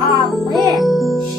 А ми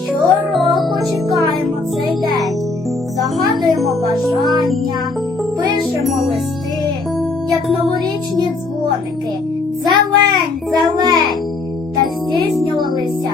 щороку чекаємо цей день, загадуємо бажання, пишемо листи, як новорічні дзвоники. Зелень, зелень, та здійснювалися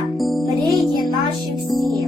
мрії наші всі.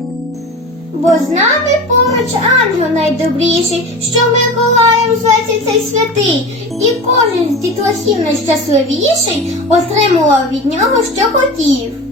Бо з нами поруч ангел найдобріший, що Миколаєм зветься цей святий, і кожен з дітлахів найщасливіший отримував від нього, що хотів.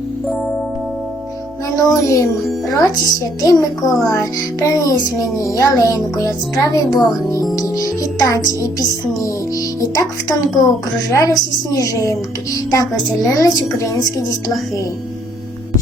Минулім році святий Миколай приніс мені ялинку, яскраві вогники, і танці, і пісні. І так в танку окружалися сніжинки, так веселились українські дітлахи.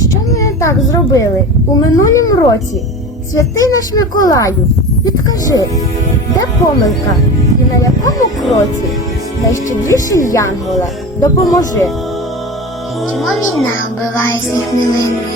Що ми не так зробили у минулім році? Святий наш Миколаю, підкажи, де помилка і на якому кроці найщедріший Янгола допоможи. Чому війна вбиває всіх невинних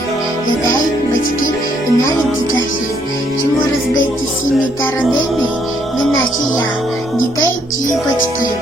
людей, батьків і навіть дітлахів? Чому розбиті сім'ї та родини, не наче я, дітей чи батьків?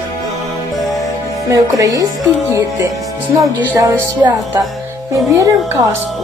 Ми, українські діти, знов діждали свята. Ми віримо в казку,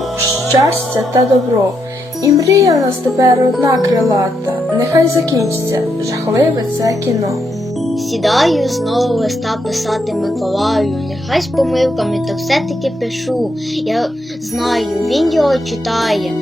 щастя та добро. І мрія в нас тепер одна крилата. Нехай закінчиться жахливе це кіно. Сідаю знову листа писати Миколаю, нехай з помилками, та все-таки пишу. Я знаю, він його читає,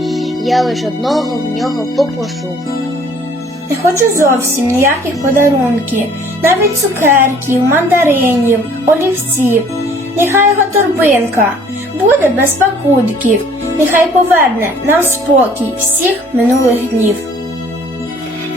я лиш одного в нього попрошу. Не хочу зовсім ніяких подарунків, навіть цукерків, мандаринів, олівців. Нехай його торбинка буде без пакунків, нехай поверне нам спокій всіх минулих днів.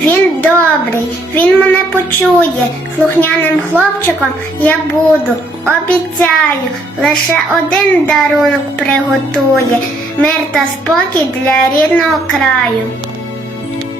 Він добрий, він мене почує. Слухняним хлопчиком я буду, обіцяю, лише один дарунок приготує, мир та спокій для рідного краю.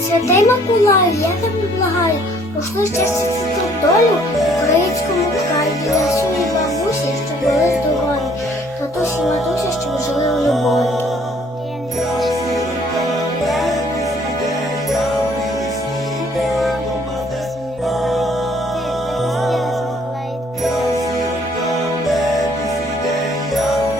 Святий Миколаю, я тебе благаю, пошли щастя та долю українському краю, дідусю і бабусі, щоб були здорові, татусі матусі,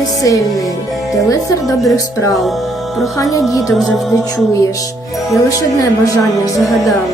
Ти сильний, ти лицар добрих справ, прохання діток завжди чуєш. Я лише одне бажання загадав,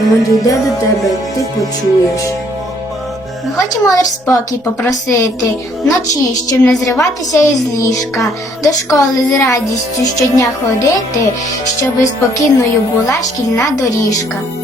воно дійде до тебе, ти почуєш. Ми хочемо лиш спокій попросити вночі, щоб не зриватися із ліжка, до школи з радістю щодня ходити, щоб спокійною була шкільна доріжка.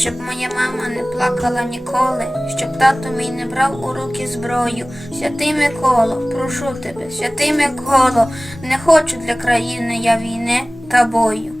Щоб моя мама не плакала ніколи, щоб тато мій не брав у руки зброю. Святий Миколо, прошу тебе, святий Миколо, не хочу для країни я війни та бою.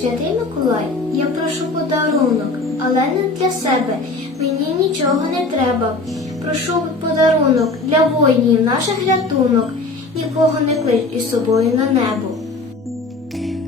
Святий Миколай, я прошу подарунок, але не для себе. Мені нічого не треба. Прошу подарунок для воїнів, наших рятунок. Нікого не клич із собою на небо.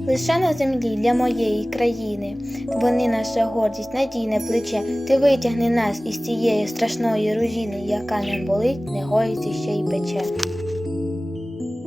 Лише на землі для моєї країни. Вони наша гордість, надійне плече. Ти витягни нас із цієї страшної руїни, яка не болить, не гоїться ще й пече.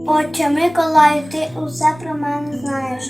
Отче Миколаю, ти усе про мене знаєш.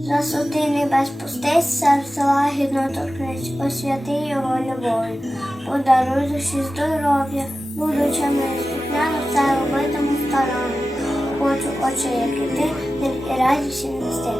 Засоти небес пустись, серце лагідно торкнись, освяти його любов'ю, подаруй душі здоров'я, будучи ми слухняно все робитиму старанно. Хочу, очі, як і ти, мир і радість нести.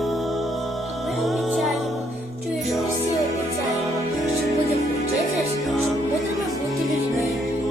Ми обіцяємо, чуєш, ми всі обіцяємо, що будемо вчитись, що будемо бути людьми.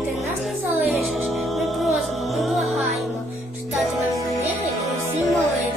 Ти нас не залишиш, ми просимо, ми благаємо, читатимемо книги і молитви.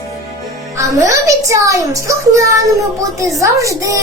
А ми обіцяємо слухняними бути завжди.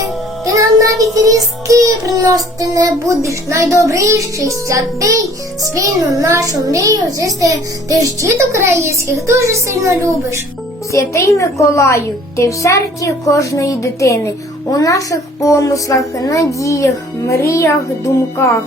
Ти нам навіть різки приносити не будеш. Найдобріший святий свійну нашу мрію зісти. Ти ж дід українських дуже сильно любиш. Святий Миколаю, ти в серці кожної дитини, у наших помислах, надіях, мріях, думках.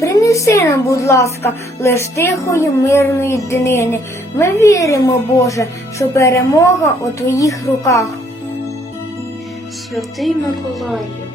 Принеси нам, будь ласка, лиш тихої, мирної днини. Ми віримо, Боже, що перемога у твоїх руках. Святий Миколаю,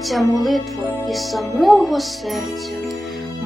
ця молитва із самого серця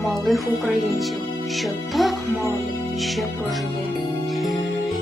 малих українців, що так мало ще прожили.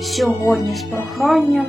Сьогодні з проханням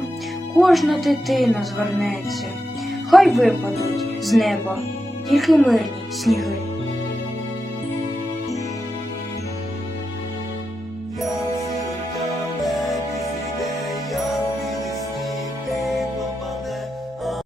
кожна дитина звернеться, хай випадуть з неба тільки мирні сніги.